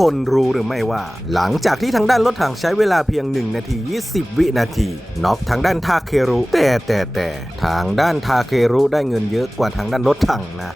คนรู้หรือไม่ว่า หลังจากที่ทางด้านรถถังใช้เวลาเพียง 1 นาที 20 วินาทีน็อกทางด้านทาเครุ แต่แต่แต่ทางด้านทาเครุได้เงินเยอะกว่าทางด้านรถถังนะ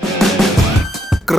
ก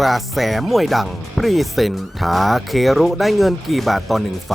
ระแสมวยดัง พรีเซนต์ทาเครุได้เงินกี่บาทต่อหนึ่งไฟ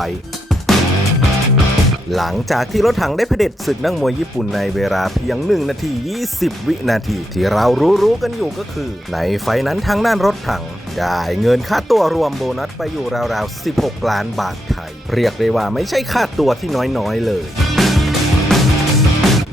หลังจากที่รถถังได้เผด็จศึกนักมวยญี่ปุ่นในเวลาเพียง 1 นาที 20 วินาที ที่เรารู้ๆกันอยู่ก็คือ ในไฟนั้นทางด้านรถถัง ได้เงินค่าตัวรวมโบนัสไปอยู่ราวๆ 16 ล้านบาทไทย เรียกได้ว่าไม่ใช่ค่าตัวที่น้อยๆเลย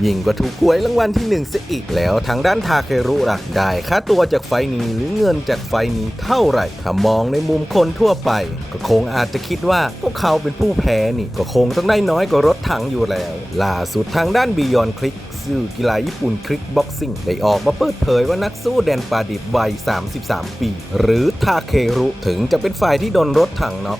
ยิ่งกว่าถูกหวยรางวัลที่หนึ่งเสียอีกแล้วทางด้านทาเครุล่ะได้ค่าตัวจากไฟนี้หรือเงินจากไฟนี้เท่าไหร่ถ้ามองในมุมคนทั่วไป ก็คงอาจจะคิดว่าพวกเขาเป็นผู้แพ้นี่ก็คงต้องได้น้อยกว่ารถถังอยู่แล้ว ล่าสุดทางด้านบียอนคลิก สื่อกีฬาญี่ปุ่นคลิกบ็อกซิ่งได้ออกมาเปิดเผยว่านักสู้แดนปาดิบวัย 33 ปี หรือทาเครุถึงจะเป็นฝ่ายที่โดนรถถังน็อก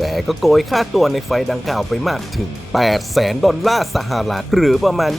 แต่ก็โกยค่าตัวในไฟดังกล่าวไปมากถึง8แสนดอลลาร์สหรัฐหรือประมาณ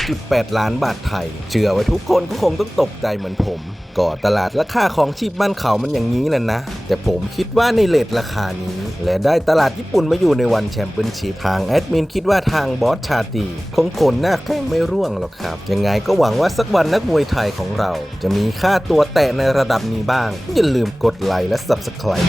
26.8 ล้านบาทไทย เชื่อว่าทุกคนก็คงต้องตกใจเหมือนผมก็ตลาดราคาของชีพบ้านเขามันอย่างนี้แหละนะ แต่ผมคิดว่าในเลทราคานี้ และได้ตลาดญี่ปุ่นมาอยู่ในวันแชมเปี้ยนชิพทางแอดมินคิดว่าทางบอสชาตีคงคนหน้าแข้งไม่ร่วงหรอกครับ ยังไงก็หวังว่าสักวันนักมวยไทยของเรา จะมีค่าตัวแตะในระดับนี้บ้าง อย่าลืมกดไลค์และ Subscribe